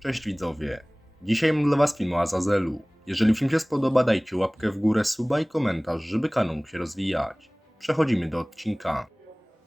Cześć widzowie. Dzisiaj mam dla was film o Azazelu. Jeżeli film się spodoba, dajcie łapkę w górę, suba i komentarz, żeby kanał mógł się rozwijać. Przechodzimy do odcinka.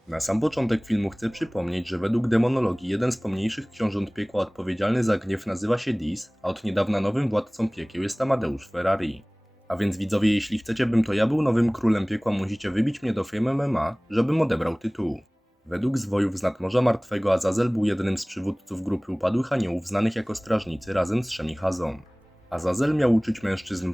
Na sam początek filmu chcę przypomnieć, że według demonologii jeden z pomniejszych książąt piekła odpowiedzialny za gniew nazywa się Dis, a od niedawna nowym władcą piekieł jest Amadeusz Ferrari. A więc widzowie, jeśli chcecie, bym to ja był nowym królem piekła, musicie wybić mnie do Fame MMA, żebym odebrał tytuł. Według zwojów z nadmorza martwego Azazel był jednym z przywódców grupy upadłych aniołów znanych jako strażnicy razem z Szemichazą. Azazel miał uczyć mężczyzn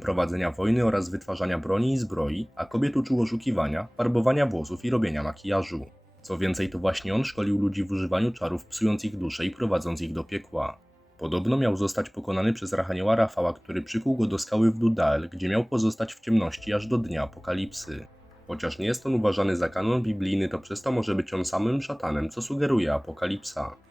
prowadzenia wojny oraz wytwarzania broni i zbroi, a kobiet uczył oszukiwania, farbowania włosów i robienia makijażu. Co więcej, to właśnie on szkolił ludzi w używaniu czarów, psując ich duszę i prowadząc ich do piekła. Podobno miał zostać pokonany przez Archanioła Rafała, który przykuł go do skały w Dudael, gdzie miał pozostać w ciemności aż do dnia apokalipsy. Chociaż nie jest on uważany za kanon biblijny, to przez to może być on samym szatanem, co sugeruje apokalipsa.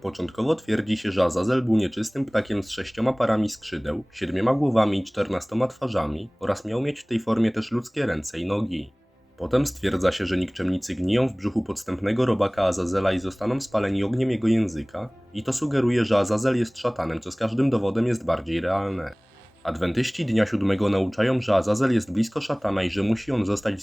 Początkowo twierdzi się, że Azazel był nieczystym ptakiem z sześcioma parami skrzydeł, siedmioma głowami i czternastoma twarzami oraz miał mieć w tej formie też ludzkie ręce i nogi. Potem stwierdza się, że nikczemnicy gniją w brzuchu podstępnego robaka Azazela i zostaną spaleni ogniem jego języka i to sugeruje, że Azazel jest szatanem, co z każdym dowodem jest bardziej realne. Adwentyści Dnia Siódmego nauczają, że Azazel jest blisko szatana i że musi on zostać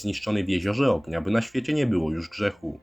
zniszczony w jeziorze ognia, by na świecie nie było już grzechu.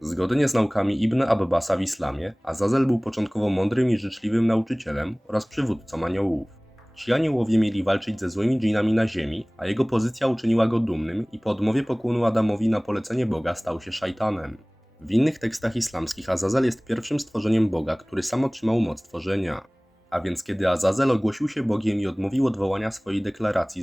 Zgodnie z naukami Ibn Abbasa w islamie, Azazel był początkowo mądrym i życzliwym nauczycielem oraz przywódcą aniołów. Ci aniołowie mieli walczyć ze złymi dżinami na ziemi, a jego pozycja uczyniła go dumnym i po odmowie pokłonu Adamowi na polecenie Boga stał się szajtanem. W innych tekstach islamskich Azazel jest pierwszym stworzeniem Boga, który sam otrzymał moc tworzenia. A więc kiedy Azazel ogłosił się Bogiem i odmówił odwołania swojej deklaracji,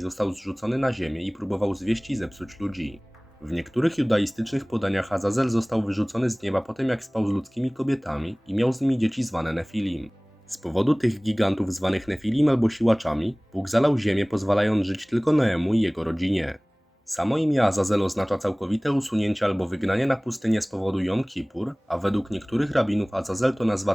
został zrzucony na ziemię i próbował zwieść i zepsuć ludzi. W niektórych judaistycznych podaniach Azazel został wyrzucony z nieba po tym jak spał z ludzkimi kobietami i miał z nimi dzieci zwane Nefilim. Z powodu tych gigantów zwanych Nefilim albo siłaczami, Bóg zalał ziemię pozwalając żyć tylko Noemu i jego rodzinie. Samo imię Azazel oznacza całkowite usunięcie albo wygnanie na pustynię z powodu Jom Kippur, a według niektórych rabinów Azazel to nazwa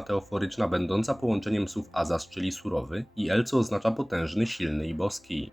teoforyczna będąca połączeniem słów Azaz, czyli surowy, i El, co oznacza potężny, silny i boski.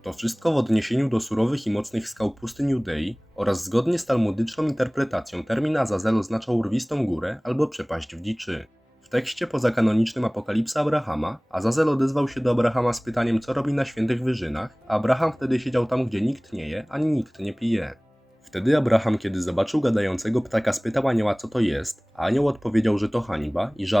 To wszystko w odniesieniu do surowych i mocnych skał pustyń Judei oraz zgodnie z talmudyczną interpretacją termin Azazel oznacza urwistą górę albo przepaść w dziczy. Tekście pozakanonicznym Apokalipsa Abrahama Azazel odezwał się do Abrahama z pytaniem co robi na świętych wyżynach, a Abraham wtedy siedział tam gdzie nikt nie je, ani nikt nie pije. Wtedy Abraham, kiedy zobaczył gadającego ptaka, spytał anioła co to jest, a anioł odpowiedział, że to hańba i że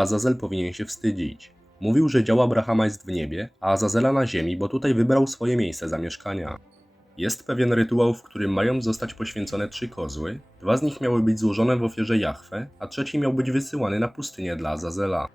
Azazel powinien się wstydzić. Mówił, że dział Abrahama jest w niebie, a Azazela na ziemi, bo tutaj wybrał swoje miejsce zamieszkania. Jest pewien rytuał, w którym mają zostać poświęcone trzy kozły, dwa z nich miały być złożone w ofierze Jahwe, a trzeci miał być wysyłany na pustynię dla Azazela.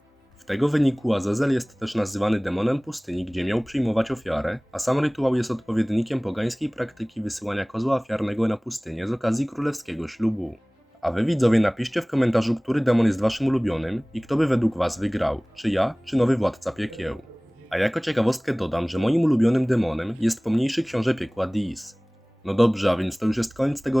W tego wyniku Azazel jest też nazywany demonem pustyni, gdzie miał przyjmować ofiarę, a sam rytuał jest odpowiednikiem pogańskiej praktyki wysyłania kozła ofiarnego na pustynię z okazji królewskiego ślubu. A wy widzowie napiszcie w komentarzu, który demon jest waszym ulubionym i kto by według was wygrał, czy ja, czy nowy władca piekieł. A jako ciekawostkę dodam, że moim ulubionym demonem jest pomniejszy książę piekła Dis. No dobrze, a więc to już jest koniec tego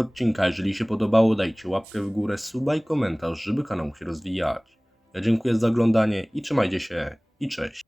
odcinka. Jeżeli się podobało, dajcie łapkę w górę, suba i komentarz, żeby kanał się rozwijać. Ja dziękuję za oglądanie i trzymajcie się i cześć.